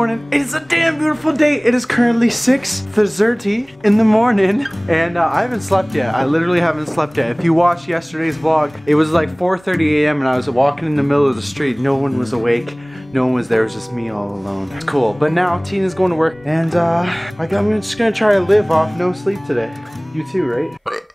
morning. It is a damn beautiful day. It is currently 6.30 in the morning and uh, I haven't slept yet. I literally haven't slept yet. If you watched yesterday's vlog, it was like 4.30 a.m. and I was walking in the middle of the street. No one was awake. No one was there, it was just me all alone. It's cool. But now Tina's going to work and uh, like I'm just gonna try to live off no sleep today. You too, right?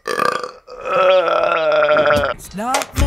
It's not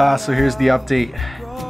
Uh, so here's the update.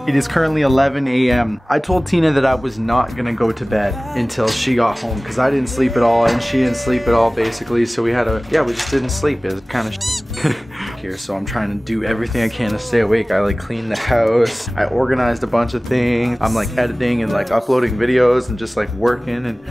It is currently 11 a.m. I told Tina that I was not gonna go to bed until she got home because I didn't sleep at all and she didn't sleep at all basically. So we had a, yeah, we just didn't sleep. It was kind of here. So I'm trying to do everything I can to stay awake. I like cleaned the house. I organized a bunch of things. I'm like editing and like uploading videos and just like working and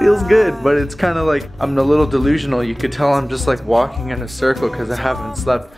feels good. But it's kind of like I'm a little delusional. You could tell I'm just like walking in a circle because I haven't slept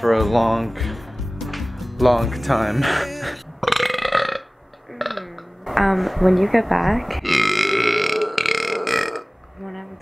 for a long long time. Um, when you get back,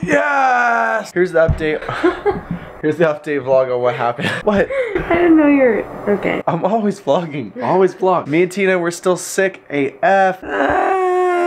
yes! Here's the update. Here's the update vlog on what happened. What? I didn't know you're okay. I'm always vlogging. Always vlog. Me and Tina we're still sick AF.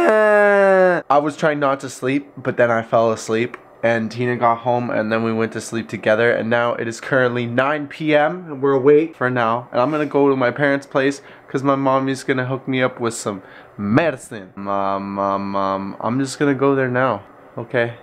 I was trying not to sleep, but then I fell asleep. And Tina got home and then we went to sleep together and now it is currently 9 p.m. and we're awake for now. And I'm gonna go to my parents' place because my mommy's gonna hook me up with some medicine. Mom, mom, mom, I'm just gonna go there now. Okay.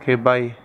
Okay, bye.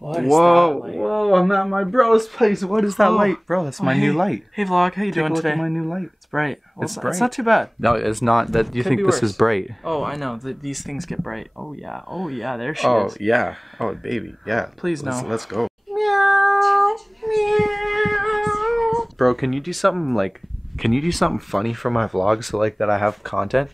What Whoa, whoa, I'm at my bro's place. What is that Oh. light? Bro, that's oh, my Oh, new hey. light. Hey vlog, how you Take doing a look today? at my new light. It's bright. Well, It's it's, bright. it's not too bad. No, it's not. That you Could think this worse. is bright. Oh, I know. Th- these things get bright. Oh yeah. Oh yeah. There she Oh is. yeah. Oh baby, yeah. Please let's, no. Let's go. Meow. Meow. Bro, can you do something like? Can you do something funny for my vlog so like that I have content?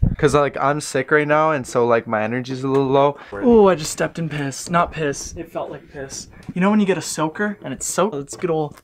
Cause like I'm sick right now and so like my energy's a little low. Oh, I just stepped in piss. Not piss. It felt like piss. You know when you get a soaker and it's soaked? It's good old.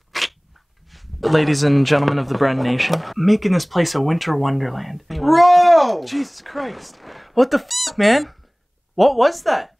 Ladies and gentlemen of the Bren Nation, making this place a winter wonderland. Anyway, Bro! Jesus Christ! What the f, man? What was that?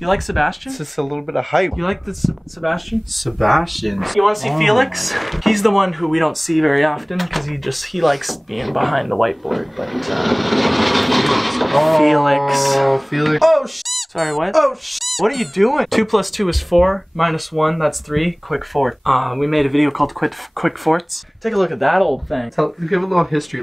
You like Sebastian? It's just a little bit of hype. You like this Sebastian? Sebastian. You want to see Oh Felix? He's the one who we don't see very often because he just he likes being behind the whiteboard. But uh, Felix. Oh, Felix. Oh sh. Sorry, what? Oh sh. What are you doing? Two plus two is four. Minus one, that's three. Quick fort. Uh, we made a video called Quick Quick Forts. Take a look at that old thing. Tell, give a little history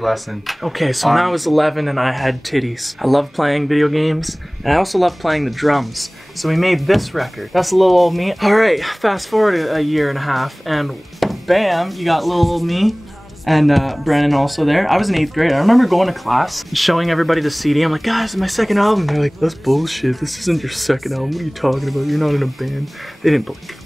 lesson. Okay, so when I was 11 and I had titties, I loved playing video games, and I also loved playing the drums. So we made this record. That's a little old me. All right, fast forward a, a year and a half, and bam, you got little old me. And uh, Brennan also there. I was in eighth grade. I remember going to class, showing everybody the CD. I'm like, guys, my second album. They're like, that's bullshit. This isn't your second album. What are you talking about? You're not in a band. They didn't believe.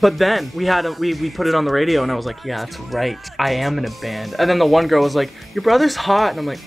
But then we had a, we we put it on the radio, and I was like, yeah, that's right. I am in a band. And then the one girl was like, your brother's hot, and I'm like,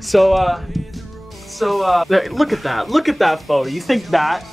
so uh, so uh, look at that. Look at that photo. You think that?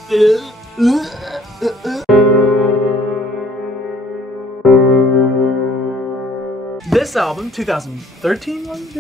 This album, 2013, was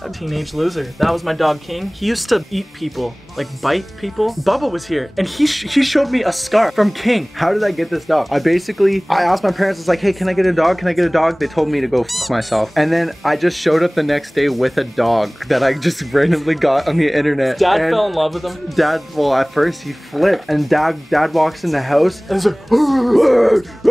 a teenage loser. That was my dog King. He used to eat people, like bite people. Bubba was here, and he sh- he showed me a scar from King. How did I get this dog? I basically, I asked my parents, I was like, hey, can I get a dog? Can I get a dog? They told me to go f myself. And then I just showed up the next day with a dog that I just randomly got on the internet. Dad And fell in love with him. Dad, well, at first he flipped, and dad, dad walks in the house. And he's like, Look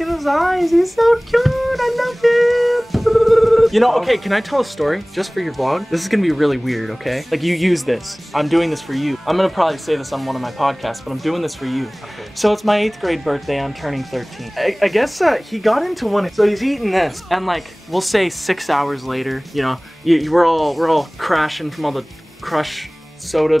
at his eyes. He's so cute. I love him. You know, okay, can I tell a story just for your vlog? This is gonna be really weird, okay? Like, you use this. I'm doing this for you. I'm gonna probably say this on one of my podcasts, but I'm doing this for you. Okay. So it's my eighth grade birthday. I'm turning 13. I, I guess uh, he got into one. So he's eating this, and like, we'll say six hours later, you know, you, you- we're all we're all crashing from all the crush soda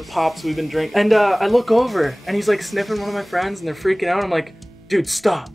pops we've been drinking. And uh, I look over, and he's like sniffing one of my friends, and they're freaking out. I'm like, dude, stop.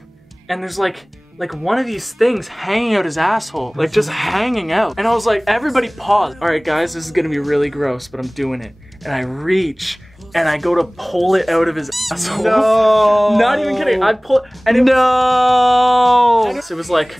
And there's like like one of these things hanging out his asshole, like just hanging out. And I was like, everybody pause. All right, guys, this is gonna be really gross, but I'm doing it. And I reach and I go to pull it out of his asshole. No. Not even kidding. I pull and it, No. and it was like,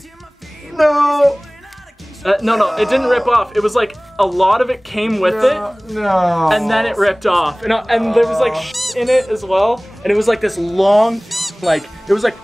No. Uh, no, no, it didn't rip off. It was like a lot of it came with it, No. and then it ripped off. And, uh, and there was like shit in it as well, and it was like this long, like it was like,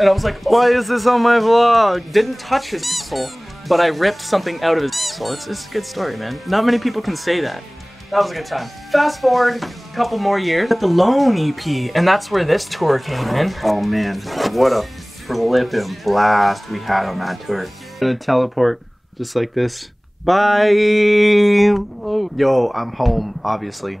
and I was like, oh, Why is this on my vlog? didn't touch his asshole, but I ripped something out of his asshole. It's, it's a good story, man. Not many people can say that. That was a good time. Fast forward a couple more years at the Lone EP, and that's where this tour came in. Oh man, what a flippin' blast we had on that tour. I'm gonna teleport just like this. Bye. Yo, I'm home. Obviously,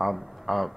um, uh,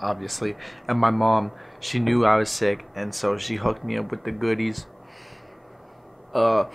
obviously, and my mom, she knew I was sick, and so she hooked me up with the goodies. Uh.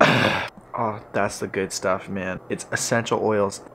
Oh, that's the good stuff, man. It's essential oils.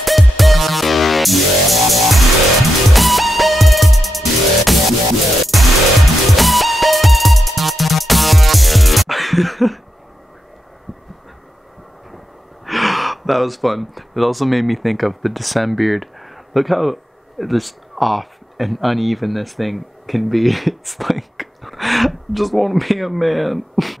that was fun. It also made me think of the December beard. Look how this off and uneven this thing can be. It's like just want to be a man.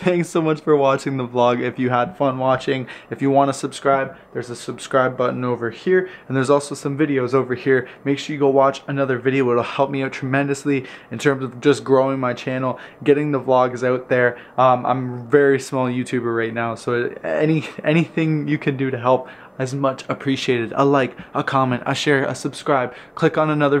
Thanks so much for watching the vlog. If you had fun watching, if you want to subscribe, there's a subscribe button over here, and there's also some videos over here. Make sure you go watch another video. It'll help me out tremendously in terms of just growing my channel, getting the vlogs out there. Um, I'm a very small YouTuber right now, so any anything you can do to help is much appreciated. A like, a comment, a share, a subscribe. Click on another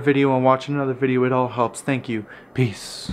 video and watch another video. It all helps. Thank you. Peace.